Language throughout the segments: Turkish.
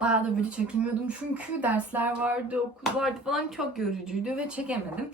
bayağı da video çekemiyordum. Çünkü dersler vardı, okul vardı falan çok yorucuydu ve çekemedim.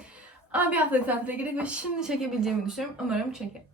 Ama bir hafta tatile girdik ve şimdi çekebileceğimi düşünüyorum. Umarım çeke...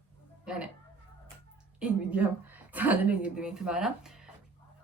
Yani ilk videom tatile girdiğim itibaren.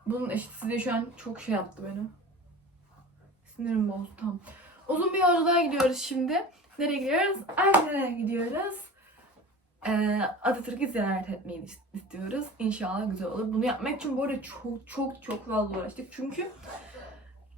Bunun eşitsizliği şu an çok şey yaptı beni. Sinirim bozdu tam. Uzun bir yolculuğa gidiyoruz şimdi. Nereye gidiyoruz? Ankara'ya gidiyoruz. Ee, Atatürk'ü ziyaret etmeyi istiyoruz. İnşallah güzel olur. Bunu yapmak için bu arada çok çok çok fazla uğraştık. Çünkü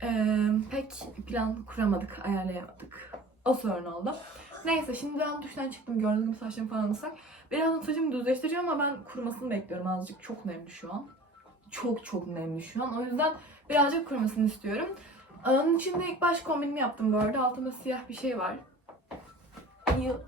ee, pek plan kuramadık, ayarlayamadık. O sorun oldu. Neyse şimdi ben duştan çıktım. Gördüğünüz gibi saçlarım falan ıslak. Birazdan saçımı düzleştireceğim ama ben kurumasını bekliyorum azıcık. Çok nemli şu an. Çok çok nemli şu an. O yüzden birazcık kurumasını istiyorum. Onun için de ilk baş kombinimi yaptım bu arada. Altımda siyah bir şey var. Yı-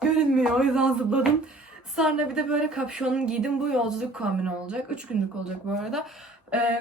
Görünmüyor o yüzden zıpladım. Sonra bir de böyle kapşonunu giydim. Bu yolculuk kombini olacak. 3 günlük olacak bu arada. Ee,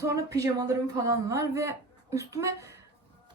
sonra pijamalarım falan var ve üstüme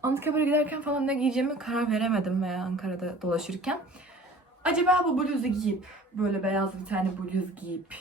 Anıtkabir'e giderken falan ne giyeceğimi karar veremedim veya Ankara'da dolaşırken. Acaba bu bluzu giyip, böyle beyaz bir tane bluz giyip,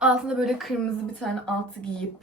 altında böyle kırmızı bir tane altı giyip,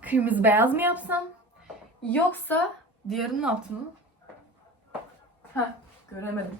kırmızı beyaz mı yapsam? Yoksa diğerinin altını Heh, göremedim.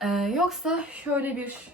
Ee, yoksa şöyle bir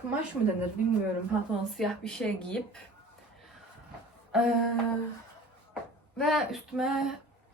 kumaş mı denir bilmiyorum. Pantolon siyah bir şey giyip ee, ve üstüme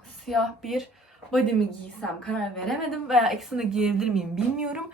siyah bir body mi giysem karar veremedim veya ikisini giyebilir miyim bilmiyorum.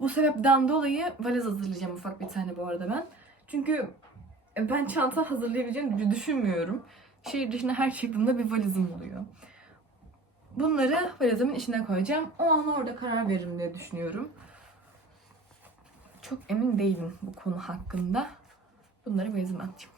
Bu sebepten dolayı valiz hazırlayacağım ufak bir tane bu arada ben. Çünkü ben çanta hazırlayabileceğimi düşünmüyorum. Şehir dışına her çıktığımda bir valizim oluyor. Bunları valizimin içine koyacağım. O an orada karar veririm diye düşünüyorum. Çok emin değilim bu konu hakkında. Bunları valizime atacağım.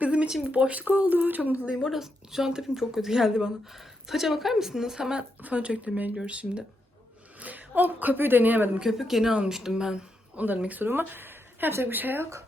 Bizim için bir boşluk oldu. Çok mutluyum. Orada şu an tipim çok kötü geldi bana. Saça bakar mısınız? Hemen fön çektirmeye gidiyoruz şimdi. O köpüğü deneyemedim. Köpük yeni almıştım ben. Onu denemek istiyorum ama yapacak bir şey yok.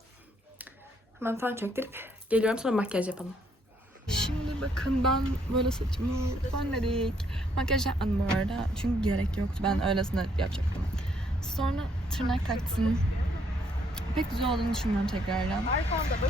Hemen fön çektirip geliyorum sonra makyaj yapalım. Şimdi bakın ben böyle saçımı fönledik. Makyaj yapmadım bu arada. Çünkü gerek yoktu. Ben öylesine yapacaktım. Sonra tırnak taktım. Pek güzel olduğunu düşünmüyorum tekrardan.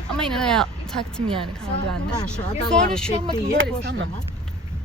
Ama yine de ya, taktım yani kaldı bende. Ha, şu adamlar Sonra şu an bakın böyle tamam.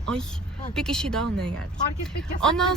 Ay bir kişi daha almaya geldik. Fark etmek yasak. Ondan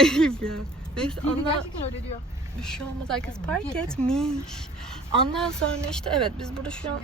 Ayıp ya. Neyse ondan gerçekten öyle diyor. Bir şey olmaz herkes park etmiş. Ondan sonra işte evet biz burada şu an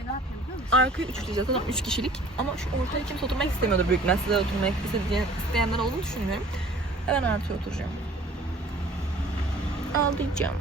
arkaya üçleyeceğiz. Zaten üç kişilik. Ama şu ortaya kimse oturmak istemiyordur büyük ihtimalle. Size oturmak isteyen, isteyenler olduğunu düşünmüyorum. Hemen artıya oturacağım. Ağlayacağım.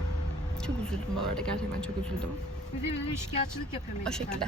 Çok üzüldüm bu arada. Gerçekten çok üzüldüm. Bir de bir şikayetçilik yapıyor O şekilde.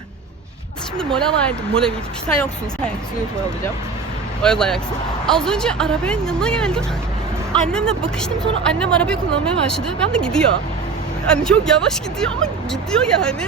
Şimdi mola verdim. Mola bir sen yoksun. Sen yoksun. Yok alacağım. O yüzden ayaksın. Az önce arabanın yanına geldim. Annemle bakıştım sonra annem arabayı kullanmaya başladı. Ben de gidiyor. Yani çok yavaş gidiyor ama gidiyor yani.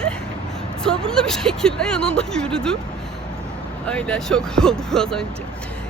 Sabırlı bir şekilde yanında yürüdüm. Öyle şok oldum az önce.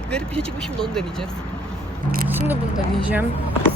Garip bir şey çıkmış şimdi onu deneyeceğiz. Şimdi bunu deneyeceğim.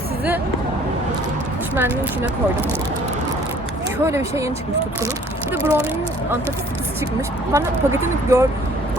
Size çimenliğin içine koydum. Şöyle bir şey yeni çıkmış tutkunun. Bir de Brownie'nin antipatikisi çıkmış. Ben de paketini gör...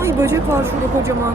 Ay böcek var şurada kocaman.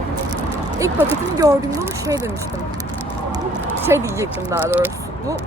İlk paketini gördüğümde onu şey demiştim. Şey diyecektim daha doğrusu. Bu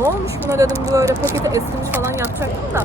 ne olmuş buna dedim böyle paketi eskimiş falan yapacaktım da.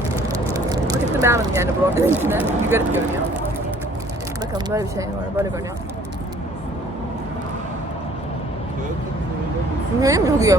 Paketini beğenmedim yani Brownie'nin içine. Bir garip görünüyor. Bakın böyle bir şey var. Böyle görünüyor. Benim çok iyi.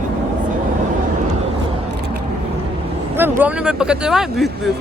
Ben brownie böyle paketleri var ya büyük büyük.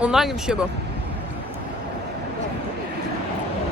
Onlar gibi bir şey bu.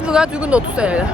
Fakat uygun da 30 TL'de.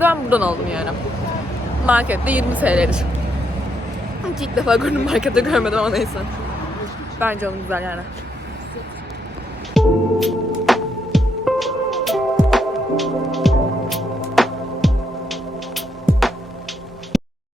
Ben buradan aldım yani. Markette 20 TL'dir. Hiç ilk defa gördüm markette görmedim ama neyse. Bence onun güzel yani.